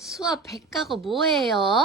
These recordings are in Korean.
수아 배 까고 뭐해요?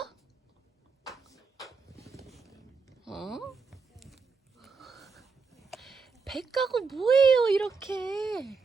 어? 배 까고 뭐해요 이렇게?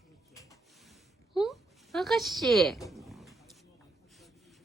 어? 아가씨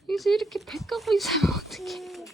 여기서 이렇게 배 까고 있으면 어떡해?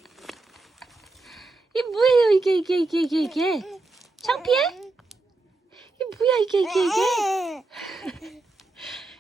이게 뭐예요 이게 이게 이게 이게 이게 창피해? 이게 뭐야 이게 이게 이게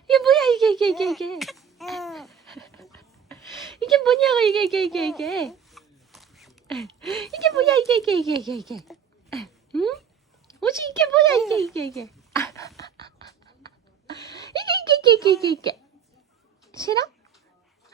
이게 뭐야 이게 이게 이게 이게 뭐냐고 이게 이게 이게 이게 이게 뭐야 이게 이게 이게 이게 이게 응? 뭐지 이게 뭐야 이게 이게 이게 이게 이게 이게 이게 이게 싫어?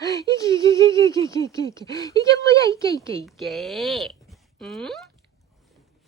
이게 이게 이게 이게 이게 이게 이게 이게 뭐야 이게 이게 이게 응?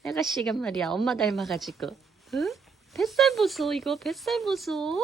아가씨가 말이야 엄마 닮아가지고 응? 뱃살 보소 이거 뱃살 보소